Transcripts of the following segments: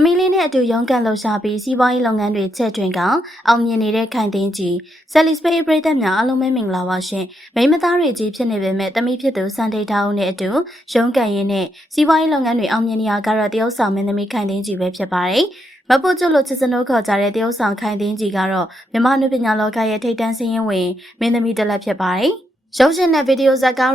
သမီးလေးနဲ့အတူရုန်းကန်လှုပ်ရှားပြီးစီးပွားရေးလုပ်ငန်းတွေချက်တွင်ကအောင်မြင်နေတဲ့ခိုင်သိန်းကြီးဆယ်လီစပိတ်ပရိသတ်များအားလုံးပဲမင်္ဂလာပါရှင်မိန်းမသားတွေကြီးဖြစ်နေပေမဲ့သမီးဖြစ်သူစန်ဒေတာဦးနဲ့အတူရုန်းကန်ရင်းနဲ့စီးပွားရေးလုပ်ငန်းတွေအောင်မြင်နေရကတော့တရုတ်ဆောင်မင်းသမီးခိုင်သိန်းကြီးပဲဖြစ်ပါတယ်မပုတ်ကျွတ်လို့ချစ်စနိုးခေါ်ကြတဲ့တရုတ်ဆောင်ခိုင်သိန်းကြီးကတော့မြန်မာနုပညာလောကရဲ့ထိပ်တန်းစင်းရင်ဝင်မင်းသမီးတစ်လက်ဖြစ်ပါတယ် ရုပ်ရှင်နဲ့ဗီဒီယိုဇာတ်ကား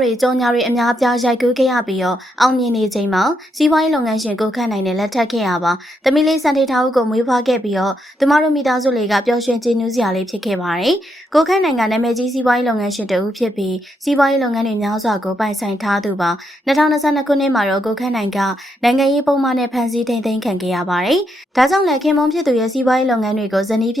တွေကြော်ညာတွေအများအပြားရိုက်ကူးခဲ့ရပြီးတော့အောင်မြင်နေချိန်မှာစီးပွားရေးလုပ်ငန်းရှင်ကိုခန့်နိုင်တဲ့လက်ထပ်ခဲ့ရပါ။သမီးလေးစံထေထားဦးကိုမွေးဖွားခဲ့ပြီးတော့သူမတို့မိသားစုလေးကပျော်ရွှင်ကြည်နူးစရာလေးဖြစ်ခဲ့ပါတယ်။ကိုခန့်နိုင်ကနာမည်ကြီးစီးပွားရေးလုပ်ငန်းရှင်တဦးဖြစ်ပြီးစီးပွားရေးလုပ်ငန်းတွေများစွာကိုပိုင်ဆိုင်ထားသူပါ။2022ခုနှစ်မှာတော့ကိုခန့်နိုင်ကနိုင်ငံရေးပုံမှန်နဲ့ဖန်ဆီးထိန်သိမ်းခံခဲ့ရပါတယ်။ဒါကြောင့်လည်းခင်မုံဖြစ်သူရဲ့စီးပွားရေးလုပ်ငန်းတွေကိုဇနီးဖြ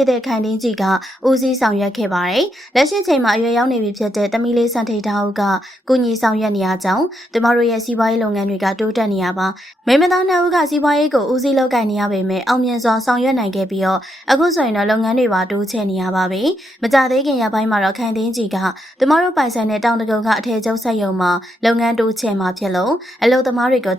စ်တဲ့ခိုင်တင်းကြီးကဦးစီးဆောင်ရွက်ခဲ့ပါတယ်။လက်ရှိချိန်မှာအရွယ်ရောက်နေပြီဖြစ်တဲ့သမီးလေးစံထေထားဦးကကုညီဆောင်ရွက်နေရကြောင်းသူမတို့ရဲ့စီးပွားရေးလုပ်ငန်းတွေကတိုးတက်နေရပါမိမသားနှစ်ဦးကစီးပွားရေးကိုဦးစီးလုပ်ကိုင်နေရပေမဲ့အောင်မြင်စွာဆောင်ရွက်နိုင်ခဲ့ပြီးတော့အခုဆိုရင်တော့လုပ်ငန်းတွေပါတိုးချဲ့နေရပါပြီမကြသေးခင်ရပိုင်းမှာတော့ခိုင်သိန်းကြီးကသူမတို့ပိုင်ဆိုင်တဲ့တောင်တကုံကအထည်ချုပ်ဆက်ရုံမှာလုပ်ငန်းတိုးချဲ့မှာဖြစ်လို့အလုပ်သမားတွေကို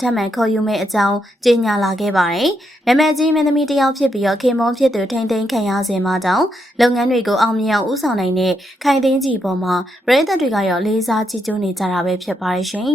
ထပ်မံခေါ်ယူမဲ့အကြောင်းကြေညာလာခဲ့ပါတယ်နာမည်ကြီးမင်းသမီးတစ်ယောက်ဖြစ်ပြီးတော့ခင်မုန်းဖြစ်သူထိန်သိမ်းခံရစဉ်မှာတောင်လုပ်ငန်းတွေကိုအောင်မြင်အောင်ဦးဆောင်နိုင်တဲ့ခိုင်သိန်းကြီးပေါ်မှာပြည်သက်တွေကရောလေးစားကြည့်ကျူးနေကြတာပဲဖြစ်ပါတယ်ရှင်